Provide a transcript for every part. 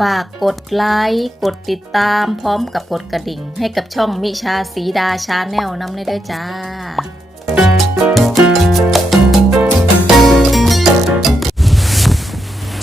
ฝากกดไลค์กดติดตามพร้อมกับกดกระดิ่ง ให้กับช่องมิชาสีดาชาแนลนำได้ด้วยจ้า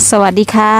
สวัสดีค่ะ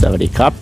สวัสดีครับ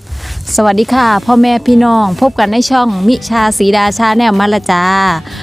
สวัสดีค่ะ พ่อแม่พี่น้องพบกันในช่องมิชาสีดาชาแนลมาละจ้า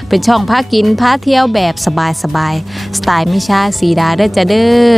เป็นช่องพากินพาเที่ยวแบบสบายสบายๆสไตล์มิชาสีดาเด้อจ้าเด้อ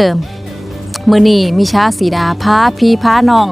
มือนี้มิชาสีดาพาพี่พาน้อง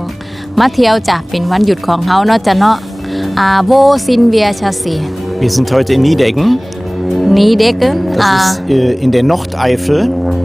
มาเที่ยวจ้ะเป็นวันหยุดของเฮาเนาะจ้ะเนาะอาโวซินเวียชาสี Wir sind heute in Niedecken. นี้เด็กเอิ้น Das อ่า ist äh, in der Nordeifel,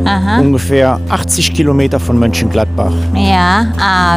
อ่าฮะ ungefähr 80 Kilometer von Mönchengladbach. เนี่ยอ่า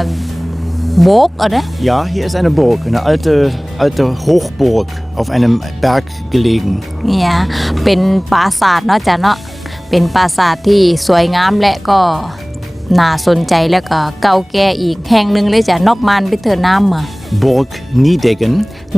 โบกเอะเด้ Ja, hier ist eine Burg, eine alte, alte Hochburg auf einem Berg gelegen. เนี่ยเป็นปราสาทเนาะจ้ะเนาะเป็นปราสาทที่สวยงามและก็ น่าสนใจแล้วก็เก่าแก่อีกแห่งหนึ่งเลยจ้ะนอกมันไปเถอะน้ำมา Burg Niedecken.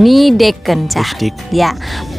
นี่เด็กกันจ้ะ Richtig. อย่า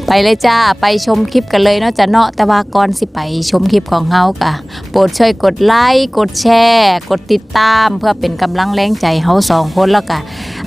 ไปเลยจ้า ไปชมคลิปกันเลยเนาะจ้ะเนาะแต่ว่าก่อนสิไปชมคลิปของเฮากะโปรดช่วยกดไลค์กดแชร์ กดติดตามเพื่อเป็นกำลังแรงใจเฮาสองคนแล้วก็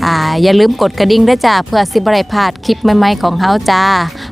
อ่าอย่าลืมกดกระดิ่งด้วยจ้าเพื่อสิบไรพลาดคลิปใหม่ๆของเฮาจ้า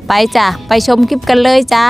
ไปจ้ะไปชมคลิปกันเลยจ้า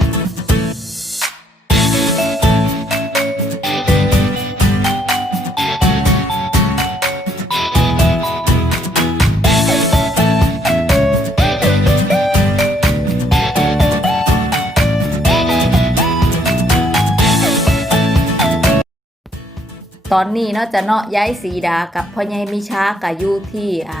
ตอนนี้เนาะจะเนาะย้ายสีดากับพ่อใหญ่มิช้ากับอยู่ที่อ่า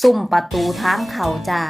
ซุ่มประตูทางเขาจ้า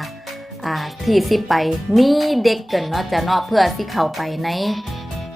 อ่าที่สิไปนี่เด็กเกินเนาะจะเนาะเพื่อสิเข้าไปใน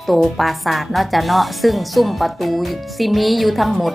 โตวปราสาทเนาะจะเนาะซึ่งซุ่มประตูสิมีอยู่ทั้งหมด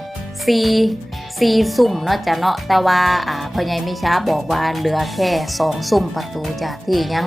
4 4ซุ่มเนาะจะเนาะแต่ว่าอ่าพ่อใหญ่มิช้าบอกว่าเหลือแค่สองซุ่มประตูจ้ะที่ยัง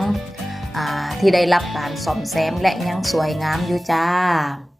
อ่าที่ได้รับการซ่อมแซมและยังสวยงามอยู่จ้า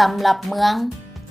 สำหรับเมือง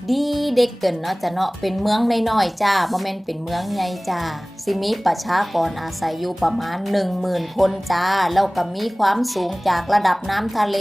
ดีเด็กเกินเนาะจะเนาะเป็นเมืองน้อยๆจ้าบ่แม่นเป็นเมืองใหญ่จ้าสิมีประชากรอาศัยอยู่ประมาณ 10,000 คนจ้าแล้วก็มีความสูงจากระดับน้ำทะเล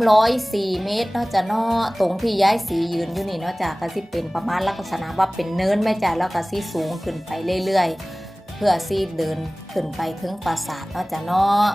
304 เมตรเนาะจะเนาะตรงที่ย้ายสียืนอยู่นี่เนาะจ้าก็สิเป็นประมาณลักษณะว่าเป็นเนินแม่จ้าแล้วก็สิสูงขึ้นไปเรื่อยๆ เพื่อสิเดินขึ้นไปถึงปราสาทเนาะจ้าเนาะ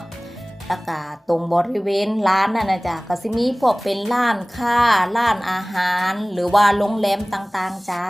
แล้วก็ตรงบริเวณร้านนั่นนะจ๊ะก็สิมีพวกเป็นร้านค้าร้านอาหาร หรือว่าโรงแรมต่างๆจ้า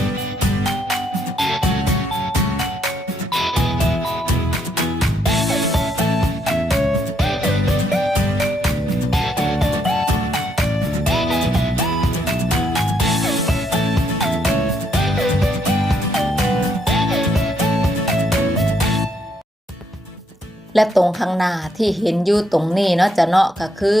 และตรงข้างหน้าที่เห็นอยู่ตรงนี้เนาะจะเนาะก็คือ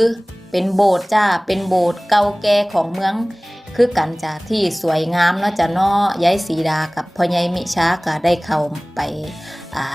เป็นโบสถ์จ้าเป็นโบสถ์เก่าแก่ของเมืองคือกันจ้าที่สวยงามเนาะจะเนาะยายสีดากับพ่อใหญ่มิชาก็ได้เข้าไปอ่า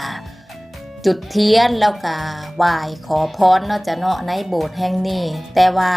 จุดเทียนแล้วก็ไหว้ขอพรเนาะจะเนาะในโบสถ์แห่งนี้ แต่ว่า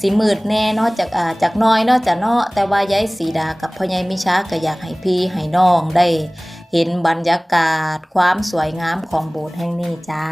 สิมืดแน่เนาะจากอ่าจากน้อยเนาะจะเนาะแต่ว่ายายสีดากับพ่อใหญ่มิชาก็อยากให้พี่ให้น้องได้ เห็นบรรยากาศความสวยงามของโบสถ์แห่งนี้จ้า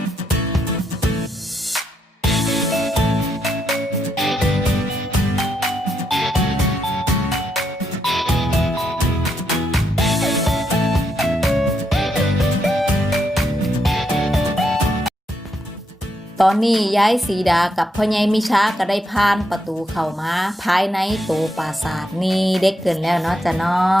อนนี้ย้ายสีดากับพ่อใหญ่มิชาก็ได้ผ่านประตูเข้ามา ภายในตัวปราสาทนี่เด็กเกินแล้วเนาะจ้ะเนาะ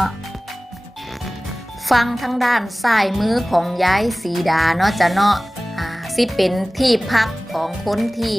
ฟังทางด้านซ้ายมือของย้ายสีดาเนาะจ้ะเนาะอ่าสิเป็นที่พักของคนที่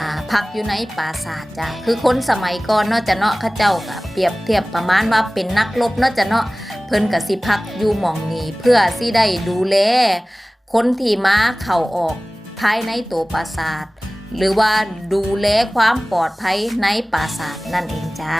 อ่าพักอยู่ในปราสาทจ้ะคือคนสมัยก่อนเนาะจ้ะเนาะข้าเจ้าก็เปรียบเทียบประมาณว่าเป็นนักรบเนาะจ้ะเนาะเพิ่นก็สิพักอยู่หม่องนี้เพื่อสิได้ดูแลคนที่มาเข้าออก ภายในตัวปราสาท หรือว่าดูแลความปลอดภัยในปราสาทนั่นเองจ้า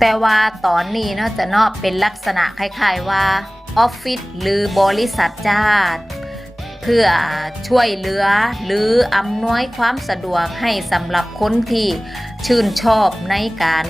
แต่ว่าตอนนี้เนาะจะเนาะเป็นลักษณะคล้ายๆว่าออฟฟิศหรือบริษัทจ้าเพื่อช่วยเหลือหรืออำนวยความสะดวกให้สำหรับคนที่ชื่นชอบในการ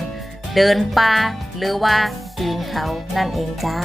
เดินป่าหรือว่าปีนเขานั่นเองจ้า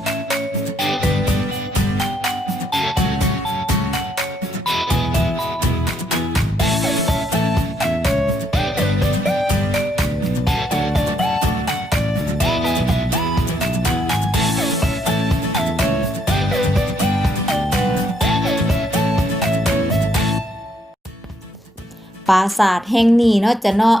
ปราสาทแห่งนี้เนาะจะเนาะ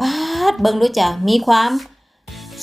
ปาดเบิ่งดูจ้ะมีความ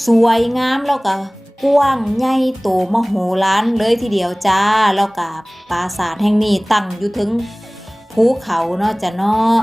สวยงามแล้วก็กว้างใหญ่โตมโหฬารเลยทีเดียวจ้าแล้วก็ปราสาทแห่งนี้ตั้งอยู่ถึงภูเขาเนาะจะเนาะ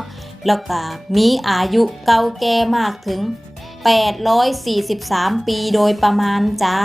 แล้วก็มีอายุเก่าแก่มากถึง 843 ปีโดยประมาณจ้า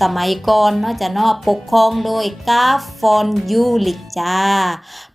สมัยก่อนเนาะจะนาะปกครองโดยกาฟอนยูลิกจ้า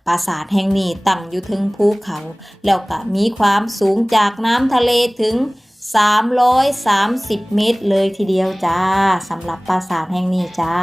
ปราสาทแห่งนี้ตั้งอยู่ถึงภูเขา แล้วก็มีความสูงจากน้ำทะเลถึง 330 เมตรเลยทีเดียวจ้าสำหรับปราสาทแห่งนี้จ้า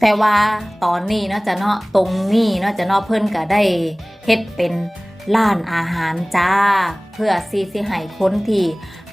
แต่ว่าตอนนี้เนาะจะเนาะตรงนี้เนาะจะเนาะเพิ่นก็ได้เฮ็ดเป็น ร้านอาหารจ้า เพื่อซีสิให้คนที่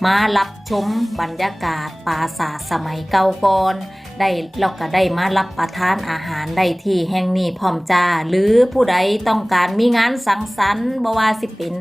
มารับชมบรรยากาศปราสาทสมัยเก่าก่อนได้เราก็ได้มารับประทานอาหารได้ที่แห่งนี้พร้อมจ้า หรือผู้ใดต้องการมีงานสังสรรค์บ่ว่าสิเป็น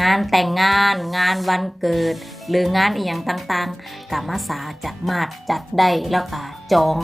งานแต่งงานงานวันเกิด หรืองานอีหยังต่างๆก็มาสาจะมาจัดได้แล้วก็จอง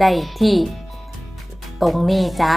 ได้ที่ตรงนี้จ้า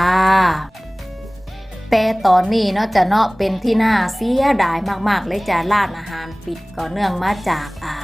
แต่ตอนนี้เนาะจะเนาะเป็นที่น่าเสียดายมากๆ เลยจ้าร้านอาหารปิดก็เนื่องมาจากอ่า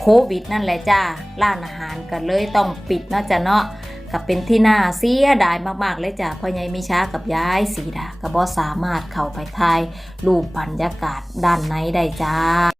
โควิดนั่นแหละจ้าร้านอาหารก็เลยต้องปิดเนาะจ้ะเนาะก็เป็นที่น่าเสียดายมากๆเลยจ้ะเพ่อใหญ่มิช้ากับยายสีดาก็บ่สามารถเข้าไปทายรูปบรรยากาศด้านในได้จ้า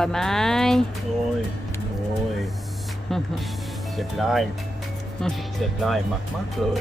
ร่อยไหมโอ้ย โอ้ยเจ็บไล่เจ็บไล่มากมากๆเลย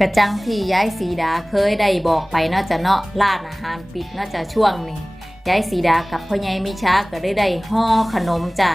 กระจังที่ย้ายสีดาเคยได้บอกไปเนาะจะเนาะร้านอาหารปิดเนาะจะช่วงนี้ย้ายสีดากับพ่อใหญ่มิช้าก็ได้ได้ห่อขนมจ้ะ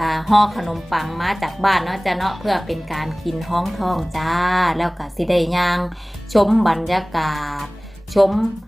อ่าห่อขนมปังมาจากบ้านเนาะจะเนาะเพื่อเป็นการกินห้องท้องจ้า แล้วก็สิได้ย่าง ชมบรรยากาศ ชมอ่า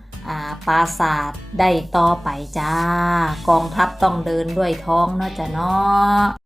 ปราสาทได้ต่อไปจ้า กองทัพต้องเดินด้วยท้องเนาะจะเนาะ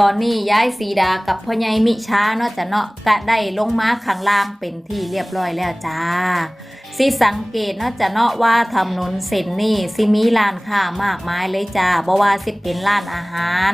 ตอนนี้ย้ายสีดากับพ่อใหญ่มิช้าเนาะจ้ะเนาะก็ได้ลงมาข้างล่างเป็นที่เรียบร้อยแล้วจ้าสิสังเกตเนาะจะเนาะว่าถนนเส้นนี่สิมีร้านค้ามากมายเลยจ้าบ่ว่าสิเป็นร้านอาหาร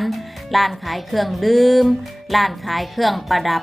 ร้านขายเครื่องดื่มร้านขายเครื่องประดับ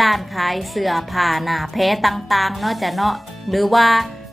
ร้านขายเสื้อผ้าหน้าแพ้ต่างๆเนาะจะเนาะหรือว่า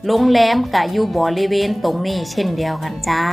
โรงแรมก็อยู่บริเวณตรงนี้เช่นเดียวกันจ้า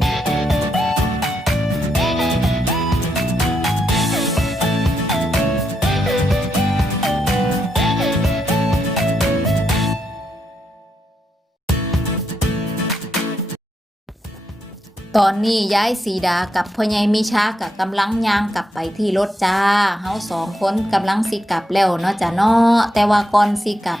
ตอนนี้ย้ายสีดากับพ่อใหญ่มิชากับกำลังย่างกลับไปที่รถจ้าเฮาสองคนกำลังสิกลับแล้วเนาะจ้าเนาะแต่ว่าก่อนสิกลับ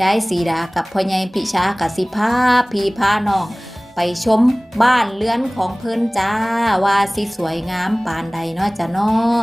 ย้ายสีดากับพ่อใหญ่พิชากับสิพาพีพาน้อง ไปชมบ้านเรือนของเพิ่นจ้าว่าสิสวยงามปานใดเนาะจ้าเนาะ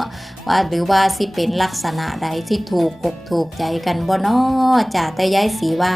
ว่าหรือว่าสิเป็นลักษณะใดที่ถูกอกถูกใจกันบ่เนาะจ้าแต่ย้ายสีว่า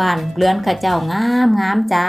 บ้านเรือนข้าเจ้างามงามจ้า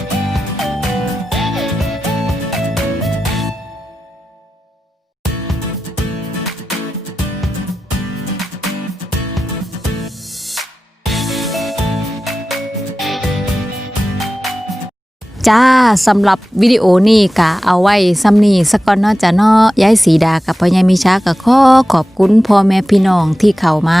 จ้าสำหรับวิดีโอนี้กะเอาไว้ซ้ำนี้สกอนเนาะจ้ะเนาะยายสีดากับพ่อใหญ่มิชาก็ขอขอบคุณพ่อแม่พี่น้องที่เข้ามา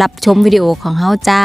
รับชมวิดีโอของเฮาจ้า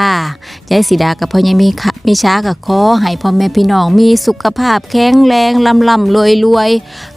ยายสีดากับพ่อใหญ่มิมิชาก็ขอให้พ่อแม่พี่น้องมีสุขภาพแข็งแรงลำลำรวยรวย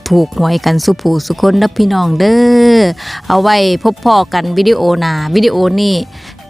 ถูกหวยกันสุผูสุคนเด้อพี่น้องเด้อเอาไว้พบพ่อกันวิดีโอหนาวิดีโอนี้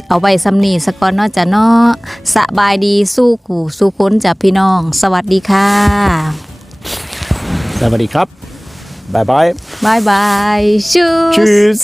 เอาไว้ซ้ำนี้สกอนเนาะจ้ะเนาะสบายดีสู้กูสู้คนจ้ะพี่น้อง สวัสดีค่ะ สวัสดีครับบายบายบายบายชู Tschüss